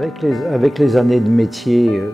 Avec les, années de métier euh,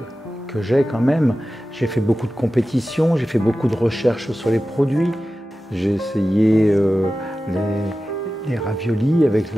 que j'ai quand même, j'ai fait beaucoup de compétitions, j'ai fait beaucoup de recherches sur les produits. J'ai essayé euh, les, raviolis avec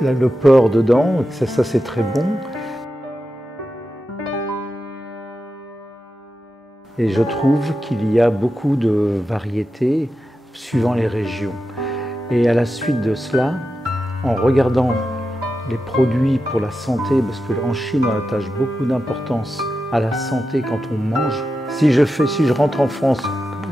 le, porc dedans, ça, ça c'est très bon. Et je trouve qu'il y a beaucoup de variétés suivant les régions. Et à la suite de cela, en regardant les produits pour la santé, parce qu'en Chine on attache beaucoup d'importance à la santé quand on mange. Si je, fais, si je rentre en France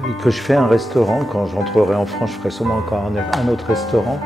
et que je fais un restaurant, quand je rentrerai en France, je ferai sûrement encore un, autre restaurant.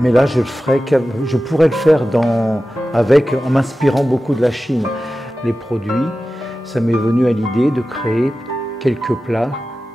Mais là, je, ferai, je pourrais le faire dans, avec, en m'inspirant beaucoup de la Chine. Les produits, ça m'est venu à l'idée de créer quelques plats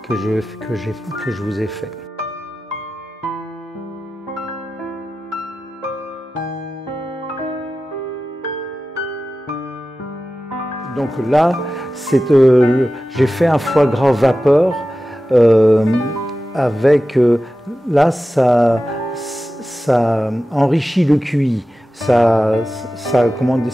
que je, que, que je vous ai faits. Donc là, euh, j'ai fait un foie gras vapeur euh, avec. Euh, là, ça, enrichit le QI, ça,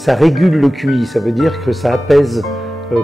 régule le QI, ça veut dire que ça apaise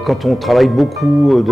quand on travaille beaucoup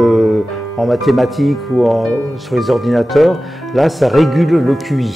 en mathématiques ou sur les ordinateurs. Là, ça régule le QI.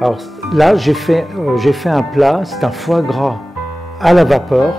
Alors là, j'ai fait un plat, c'est un foie gras à la vapeur,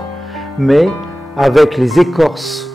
mais avec les écorces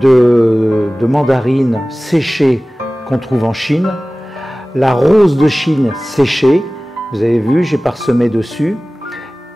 de, mandarine séchées qu'on trouve en Chine, la rose de Chine séchée, vous avez vu, j'ai parsemé dessus,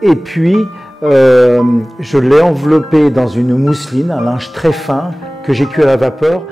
et puis euh, je l'ai enveloppé dans une mousseline, un linge très fin que j'ai cuit à la vapeur,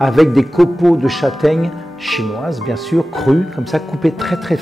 avec des copeaux de châtaigne chinoise, bien sûr, crus, comme ça, coupés très très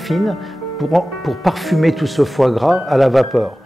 pour, pour parfumer tout ce foie gras à la vapeur.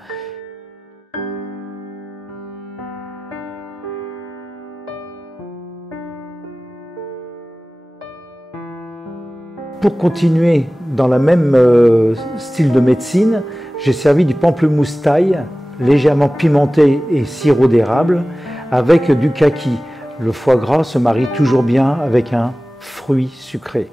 Pour continuer dans le même euh, style de médecine, j'ai servi du pamplemousse taille, légèrement pimenté et sirop d'érable, avec du kaki. Le foie gras se marie toujours bien avec un fruit sucré.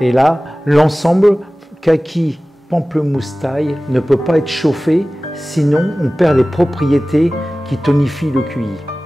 Et là, l'ensemble kaki pamplemousse taille ne peut pas être chauffé, sinon on perd les propriétés qui tonifient le QI.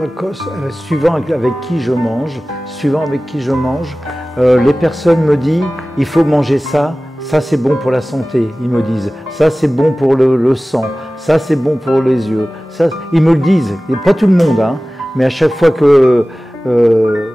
Euh, suivant avec qui je mange, suivant avec qui je mange, euh, les personnes me disent il faut manger ça, ça c'est bon pour la santé. Ils me disent ça c'est bon pour le, sang, ça c'est bon pour les yeux. Ça, ils me le disent, pas tout le monde, hein, mais à chaque fois que, euh,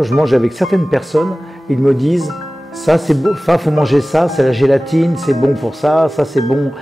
je mange avec certaines personnes, ils me disent ça c'est bon, il faut manger ça, c'est la gélatine, c'est bon pour ça, ça c'est bon.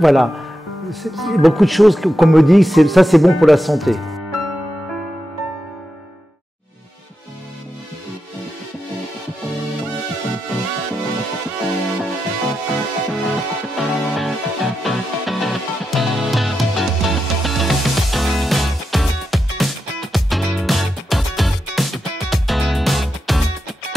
Voilà. Beaucoup de choses qu'on me dit, ça c'est bon pour la santé.